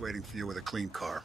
waiting for you with a clean car.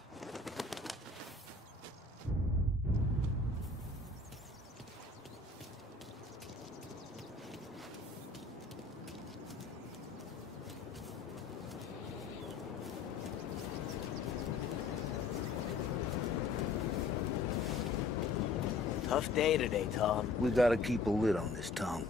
Tough day today, Tom. We gotta keep a lid on this Tom.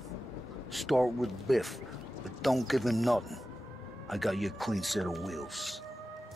Start with Biff, but don't give him nothing. I got you a clean set of wheels.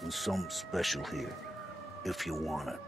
And something special here, if you want it.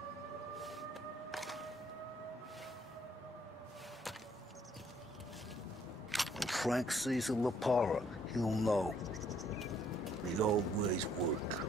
When Frank sees a lupara, he'll know. The old ways work.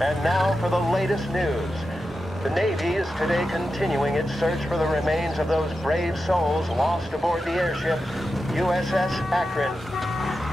And now for the latest news. The Navy is today continuing its search for the remains of those brave souls lost aboard the airship USS Akron.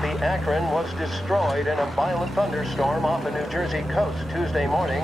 The Akron was destroyed in a violent thunderstorm off the New Jersey coast Tuesday morning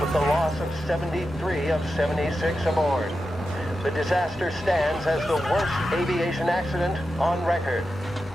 with the loss of 73 of 76 aboard. The disaster stands as the worst aviation accident on record.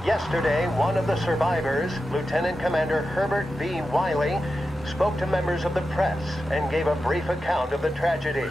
Yesterday, one of the survivors, Lieutenant Commander Herbert V. Wiley, spoke to members of the press and gave a brief account of the tragedy.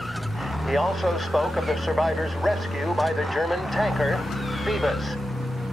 He also spoke of the survivors' rescue by the German tanker, Phoebus.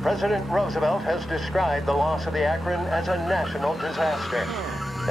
President Roosevelt has described the loss of the Akron as a national disaster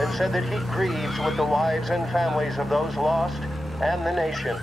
and said that he grieves with the wives and families of those lost and the nation.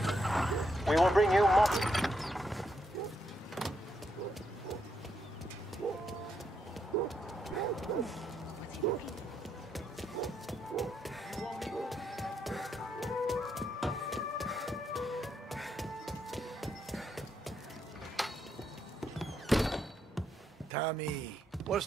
We will bring you more...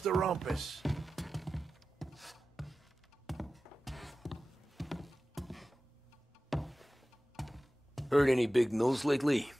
The rumpus? Heard any big news lately?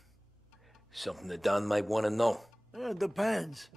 Something that Don might want to know. Uh, depends.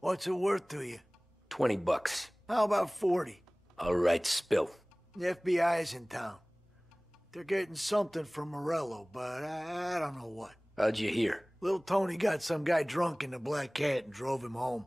What's it worth to you? 20 bucks. How about 40? All right, spill. The FBI's in town. They're getting something from Morello, but I, I don't know what. How'd you hear? Little Tony got some guy drunk in the Black Cat and drove him home.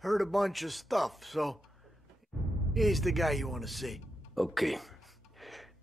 Heard a bunch of stuff, so he's the guy you want to see. Okay.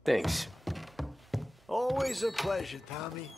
Thanks. Always a pleasure, Tommy.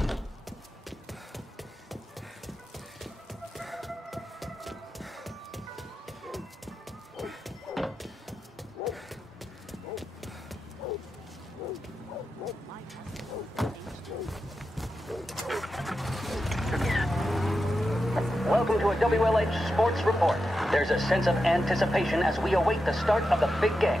WLH Sports Report. There's a sense of anticipation as we await the start of the big game.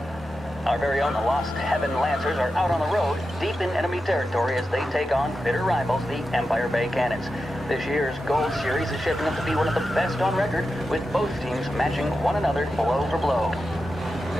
Our very own Lost Heaven Lancers are out on the road, deep in enemy territory as they take on bitter rivals, the Empire Bay Cannons. This year's Gold Series is shaping up to be one of the best on record, with both teams matching one another blow for blow.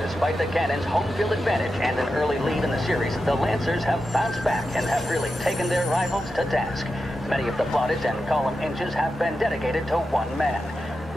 Despite the Cannons' home field advantage and an early lead in the series, the Lancers have bounced back and have really taken their rivals to task. Many of the plaudits and column inches have been dedicated to one man.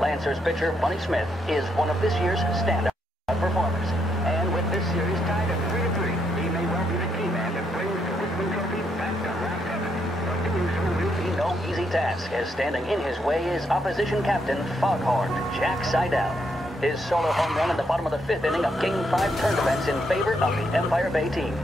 Lancers pitcher Bunny Smith is one of this year's standout performers. And with this series tied at 3 to 3, he may well be the key man that brings the Richmond Trophy back to Lost Heaven. But doing so will be no easy task, as standing in his way is opposition captain Foghorn Jack Seidel. His solo home run in the bottom of the fifth inning of Game 5 turn events in favor of the Empire Bay team.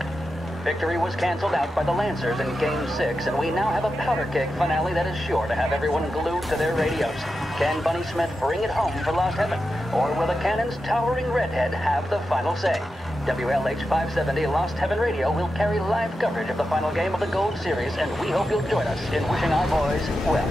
Victory was canceled out by the Lancers in Game 6, and we now have a powder keg finale that is sure to have everyone glued to their radios. Can Bunny Smith bring it home for Lost Heaven? Or will the Cannon's towering redhead have the final say? WLH 570 Lost Heaven Radio will carry live coverage of the final game of the Gold Series, and we hope you'll join us in wishing our boys well.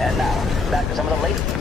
And now, back to some of the latest...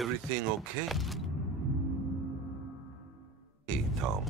Everything okay? Hey, Tom.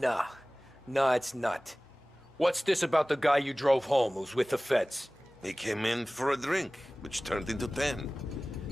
Nah. Nah, it's not. What's this about the guy you drove home who's with the feds? He came in for a drink, which turned into ten.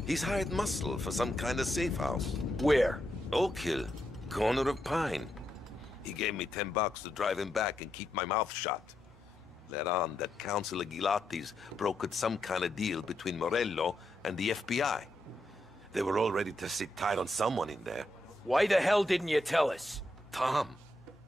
He's hired muscle for some kind of safe house. Where? Oak Hill, corner of Pine. He gave me ten bucks to drive him back and keep my mouth shut. let on that Councilor Gilatti's brokered some kind of deal between Morello and the FBI. They were all ready to sit tight on someone in there. Why the hell didn't you tell us? Tom,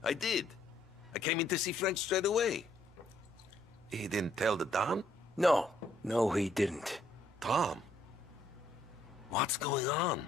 I did. I came in to see Frank straight away. He didn't tell the Don? No. No, he didn't. Tom, what's going on?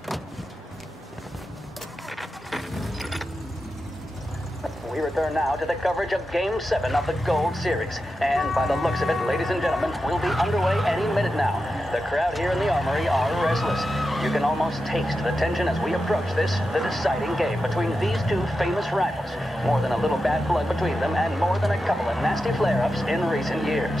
We return now to the coverage of Game 7 of the Gold Series. And by the looks of it, ladies and gentlemen, we'll be underway any minute now. The crowd here in the Armory are restless. You can almost taste the tension as we approach this, the deciding game between these two famous rivals. More than a little bad blood between them, and more than a couple of nasty flare-ups in recent years.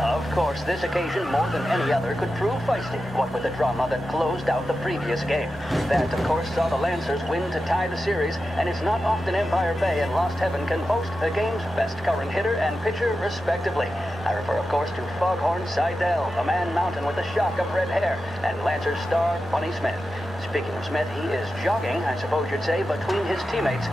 Of course, this occasion, more than any other, could prove feisty, what with the drama that closed out the previous game. That, of course, saw the Lancers win to tie the series, and it's not often Empire Bay and Lost Heaven can boast the game's best current hitter and pitcher, respectively. I refer, of course, to Foghorn Seidel, a man mountain with a shock of red hair, and Lancer's star, Bunny Smith. Speaking of Smith, he is jogging, I suppose you'd say, between his teammates,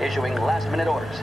issuing last-minute orders.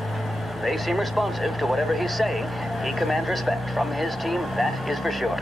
They seem responsive to whatever he's saying. He commands respect from his team, that is for sure.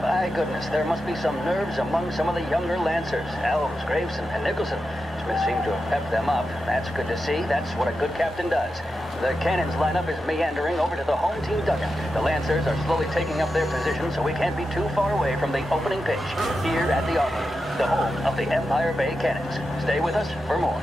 By goodness, there must be some nerves among some of the younger Lancers. Elves, Graveson, and Nicholson. Smith seemed to have pepped them up. That's good to see. That's what a good captain does. The Cannons lineup is meandering over to the home team dugout. The Lancers are slowly taking up their position, so we can't be too far away from the opening pitch here at the Armory, the home of the Empire Bay Cannons. Stay with us for more.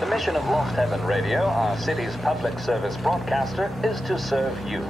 The mission of Lost Heaven Radio, our city's public service broadcaster, is to serve you.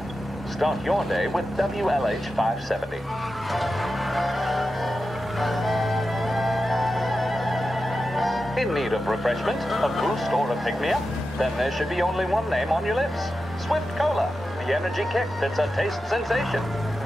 Start your day with WLH 570. In need of refreshment, a boost or a pick-me-up? Then there should be only one name on your lips. Swift Cola, the energy kick that's a taste sensation.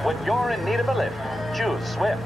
When you're in need of a lift, choose Swift.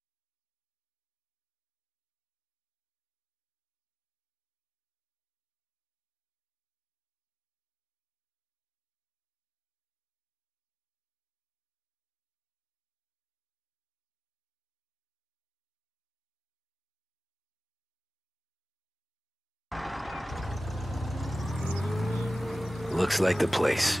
Looks like the place.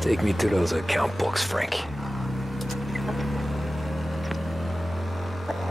Take me to those account books, Frank.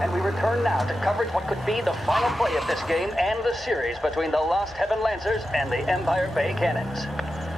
And we return now to coverage what could be the final play of this game and the series between the Lost Heaven Lancers and the Empire Bay Cannons.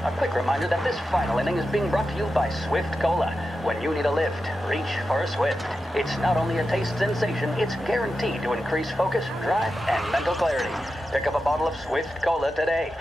A quick reminder that this final inning is being brought to you by Swift Cola. When you need a lift, reach for a Swift. It's not only a taste sensation, it's guaranteed to increase focus, drive, and mental clarity. Pick up a bottle of Swift Cola today.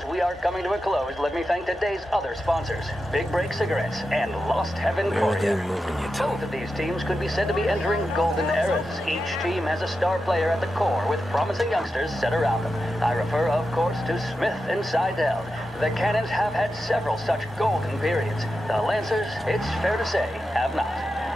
As we are coming to a close, let me thank today's other sponsors, Big Break Cigarettes and Lost Heaven Where are they Courier. moving you to? Both of these teams could be said to be entering golden eras. Each team has a star player at the core with promising youngsters set around them. I refer, of course, to Smith and Seidel. The Cannons have had several such golden periods. The Lancers, it's fair to say, have not.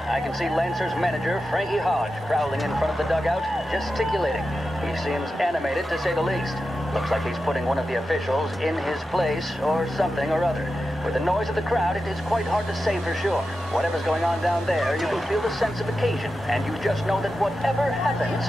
I can see Lancers manager Frankie Hodge prowling in front of the dugout, gesticulating. He seems animated to say the least. Looks like he's putting one of the officials in his place or something or other. With the noise of the crowd, it is quite hard to say for sure. Whatever's going on down there, you can feel the sense of occasion, and you just know that whatever happens,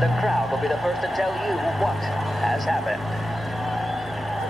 the crowd will be the first to tell you what has happened.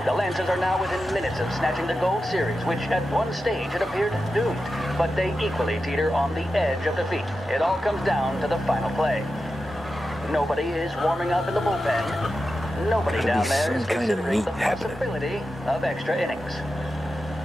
The Lancers are now within minutes of snatching the Gold Series, which at one stage had appeared doomed. But they equally teeter on the edge of defeat. It all comes down to the final play. Nobody is warming up in the bullpen. Nobody down there is considering the possibility of extra innings.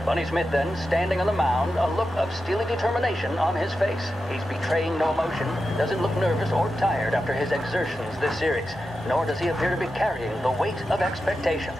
Bunny Smith then, standing on the mound, a look of steely determination on his face. He's betraying no emotion, doesn't look nervous or tired after his exertions this series, nor does he appear to be carrying the weight of expectation.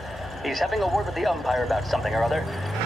He's having a word with the umpire about something or other.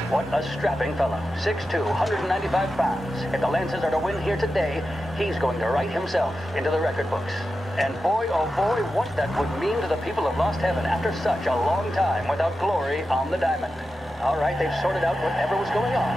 What a strapping fellow. 6'2", 195 pounds. If the Lancers are to win here today, he's going to write himself into the record books. And boy, oh boy, what that would mean to the people of Lost Heaven after such a long time without glory on the diamond. All right, they've sorted out whatever was going on.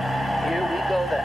Here we go then.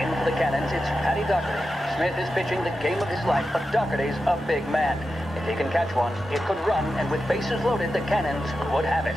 In for the Cannons, it's Paddy Doherty. Smith is pitching the game of his life, but Doherty's a big man. If he can catch one, it could run, and with bases loaded, the Cannons would have it.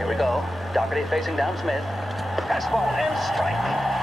Here we go. Doherty facing down Smith. Fastball and strike.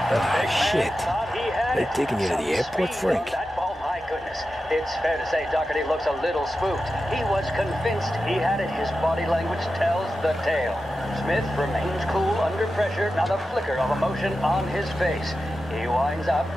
The Ah, shit. thought he had They're taking you to the airport, Frank? That ball, my goodness. It's fair to say Doherty looks a little spooked. He was convinced he had it. His body language tells the tale. Smith remains cool under pressure, not a flicker of emotion on his face. He winds up.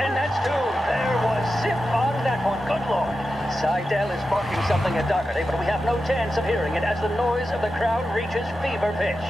And that's two. There was zip on that one. Good lord. Seidel is barking something at Doherty, but we have no chance of hearing it as the noise of the crowd reaches fever pitch.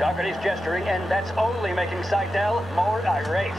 Doherty's gesturing, and that's only making Seidel more irate.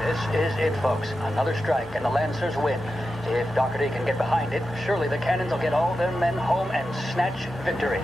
This is it, folks. Another strike, and the Lancers win. If Doherty can get behind it, surely the Cannons will get all their men home and snatch victory.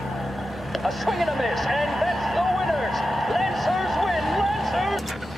A swing and a miss, and that's the winners! Lancers win! Lancers!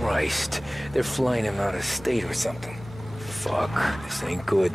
Christ, they're flying him out of state or something. Fuck, this ain't good.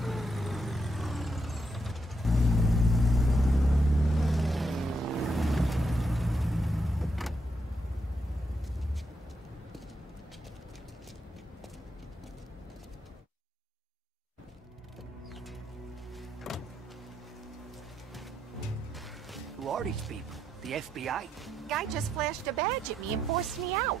Just flashed a badge at me and forced me out.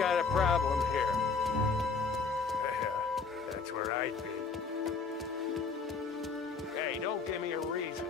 Got a problem here. Yeah, that's where I'd be. Hey, don't give me a reason.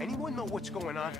Anyone know what's going on?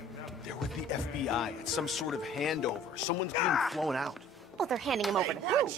They're with the FBI. It's some sort of handover. Someone's being ah! flown out. Oh, they're handing him over to who?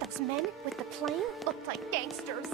Those men with the plane looked like gangsters.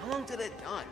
How long did it done?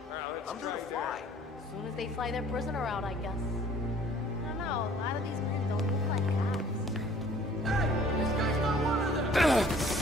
I'm gonna fly. As soon as they fly their prisoner out, I guess. I don't know, a lot of these men don't look like cops. Cover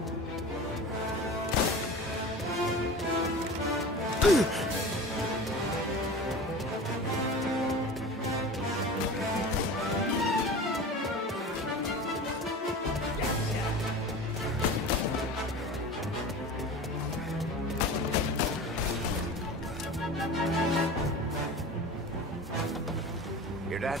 that?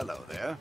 Hello there.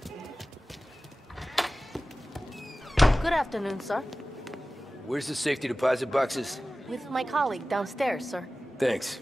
Good afternoon, sir. Where's the safety deposit boxes? With my colleague downstairs, sir. Thanks.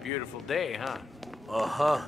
Beautiful day, huh? Uh-huh.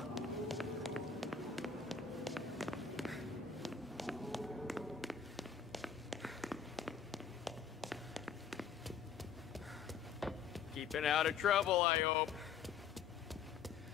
Keeping out of trouble, I hope.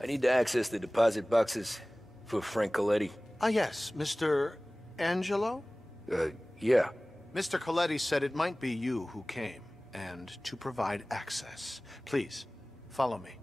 I need to access the deposit boxes for Frank Colletti. Ah, yes, Mr. Angelo? Uh, yeah. Mr. Colletti said it might be you who came, and to provide access. Please, follow me.